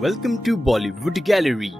Welcome to Bollywood Gallery.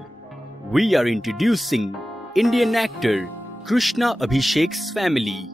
We are introducing Indian actor Krushna Abhishek's family.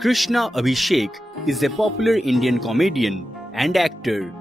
Krushna Abhishek is a popular Indian comedian and actor.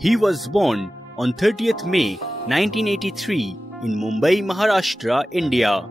He was born on 30th May 1983 in Mumbai, Maharashtra, India.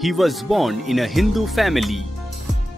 He was born in a Hindu family.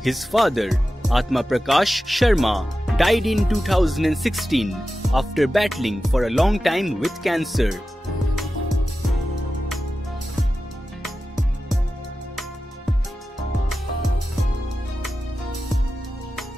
His father, Atma Prakash Sharma, died in 2016 after battling for a long time with cancer.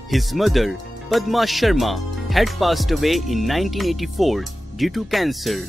His mother, Padma Sharma, had passed away in 1984 due to cancer.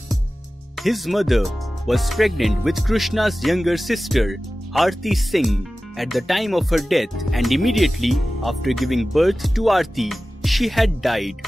His mother was pregnant with Krushna's younger sister, Arti Singh, at the time of her death and immediately after giving birth to Arti, she had died.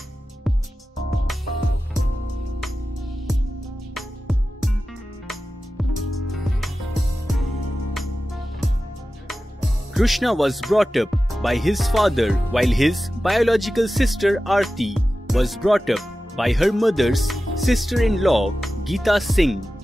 Krushna was brought up by his father while his biological sister Arti was brought up by her mother's sister-in-law Geeta Singh.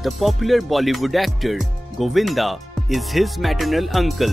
The popular Bollywood actor Govinda is his maternal uncle.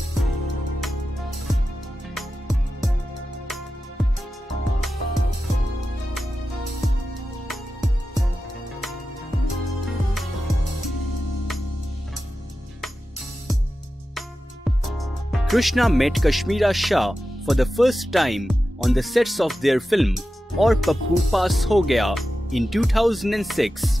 Krushna met Kashmera Shah for the first time on the sets of their film Pappu Paas Ho Gaya in 2006.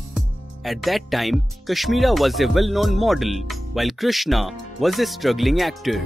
At that time, Kashmera was a well-known model while Krushna was a struggling actor.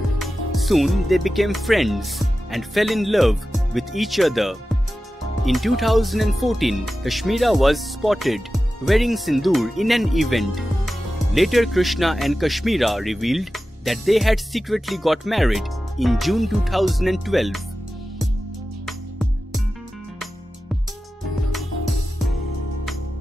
Soon they became friends and fell in love with each other. In 2014, Kashmera was spotted wearing sindoor in an event. Later Krushna and Kashmera revealed that they had secretly got married in June 2012.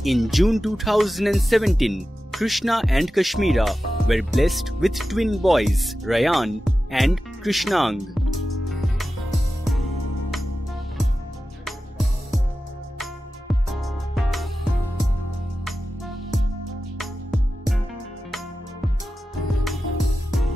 In June 2017, Krushna and Kashmera were blessed with twin boys, Rayaan and Krishaang.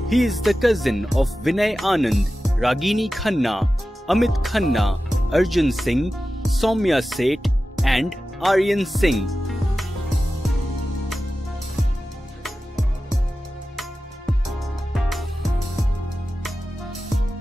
He is the cousin of Vinay Anand, Ragini Khanna, Amit Khanna, Arjun Singh, Soumya Seth, and Aryan Singh.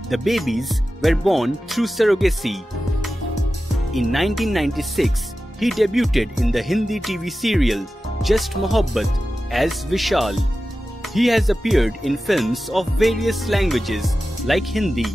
The babies were born through surrogacy. In 1996, he debuted in the Hindi TV serial Just Mohabbat as Vishal. He has appeared in films of various languages like Hindi,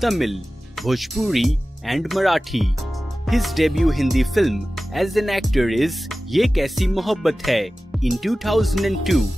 Tamil, Bhojpuri, and Marathi. His debut Hindi film as an actor is Ye Kaisi Mohabbat Hai in 2002.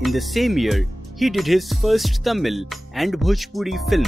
In the same year, he did his first Tamil and Bhojpuri film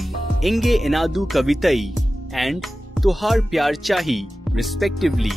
Enge Enadu Kavitai and Tohar Pyar Chahi respectively.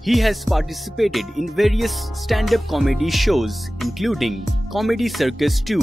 He has participated in various stand-up comedy shows including Comedy Circus 2,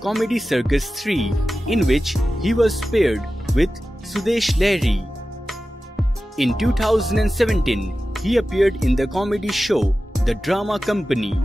Comedy Circus 3 in which he was paired with Sudesh Lehri. In 2017, he appeared in the comedy show The Drama Company.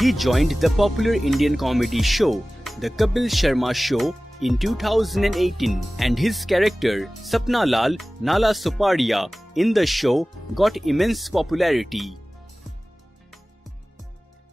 He joined the popular Indian comedy show The Kapil Sharma Show in 2018 and his character Sapna Lal Nala Sopadia in the show got immense popularity.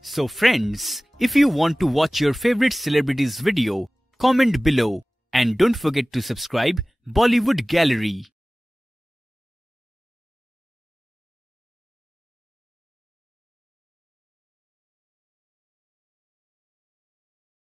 So friends, if you want to watch your favorite celebrities video, comment below and don't forget to subscribe Bollywood Gallery.